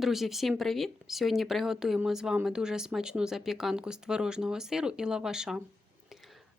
Друзі, всім привіт! Сьогодні приготуємо з вами дуже смачну запіканку з творожного сиру і лаваша.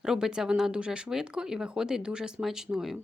Робиться вона дуже швидко і виходить дуже смачною.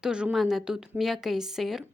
Тож, у мене тут м'який сир,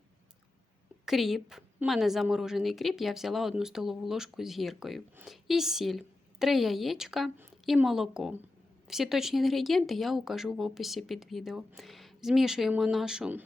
кріп. У мене заморожений кріп, я взяла одну столову ложку з гіркою. І сіль, три яєчка і молоко. Всі точні інгредієнти я укажу в описі під відео. Змішуємо нашу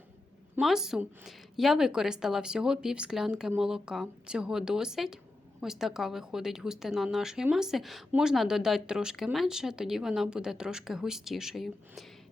масу. Я використала всього пів склянки молока. Цього досить. Ось така виходить густина нашої маси. Можна додати трошки менше, тоді вона буде трошки густішою.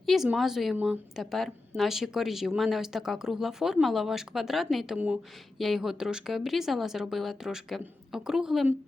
І змазуємо тепер наші коржі. У мене ось така кругла форма, лаваш квадратний, тому я його трошки обрізала, зробила трошки округлим.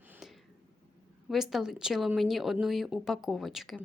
Вистачило мені одної упаковочки.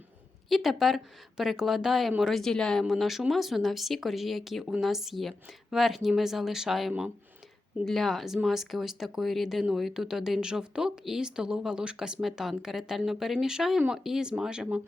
І тепер перекладаємо, розділяємо нашу масу на всі коржі, які у нас є. Верхні ми залишаємо для змазки ось такою рідиною. Тут один жовток і столова ложка сметанки. Ретельно перемішаємо і змажемо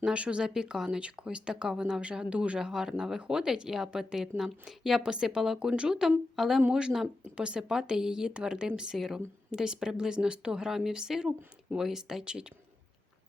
нашу запіканочку. Ось така вона вже дуже гарна виходить і апетитна. Я посипала кунжутом, але можна посипати її твердим сиром. Десь приблизно 100 грамів сиру вистачить.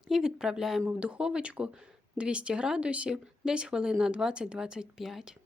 І відправляємо в духовочку 200 градусів, десь хвилина 20-25.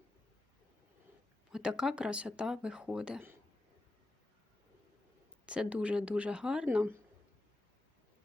Отака красота виходить. Це дуже-дуже гарно,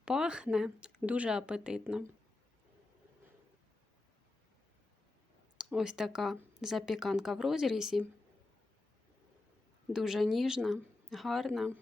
пахне, дуже апетитно. Ось така запіканка в розрізі. Дуже ніжна, гарна.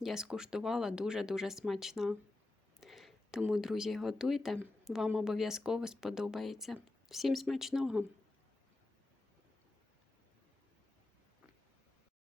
Я скуштувала дуже-дуже смачна. Тому, друзі, готуйте, вам обов'язково сподобається. Всім смачного!